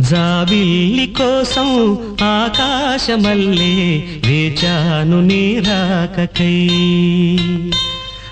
జాబిల్లి కోసం ఆకాశమల్లే వేచాను నీరాకకై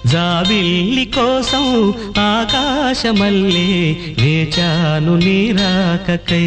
జాబిల్లి కోసం ఆకాశమల్లే వేచాను నీరాకకై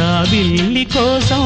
జాబిల్లి కోసం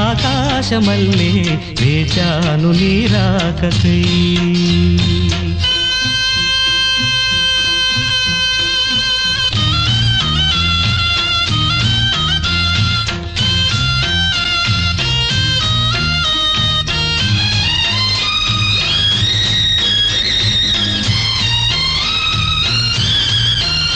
ఆకాశమల్లే వేచాను నీరాకకై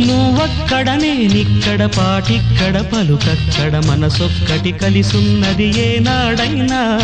నువ్వక్కడ నేనిక్కడ పాటిక్కడ పలుకక్కడ మనసొక్కటి కలిసున్నది ఏనాడైనా.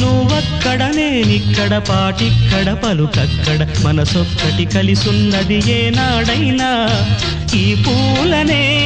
నువ్వక్కడ నేనిక్కడ పాటిక్కడ పలుకక్కడ మనసొక్కటి కలిసున్నది ఏనాడైనా. ఈ పూలనే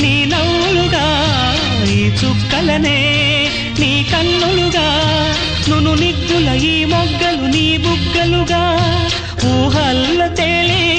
నీ నవ్వులుగా ఈ చుక్కలనే నీ కన్నులుగా. నును నిగ్గుల ఈ మొగ్గలు నీ బుగ్గలుగా. ఊహల్ల తేలే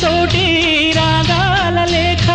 తోటి రాగాల లేఖ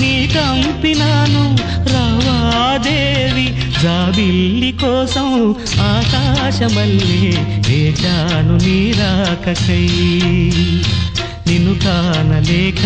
నీ కంపినాను రావాదేవి జాబిల్లి కోసం ఆకాశమల్లే వేచాను నీ రాకకై నిన్ను కానలేక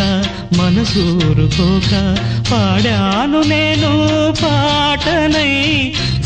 మనసూరుకోక పాడాను నేను పాటనై.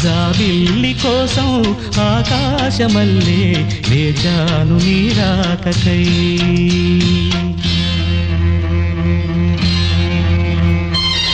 జాబిల్లి కోసం ఆకాశమల్లే వేచాను నీరాకకై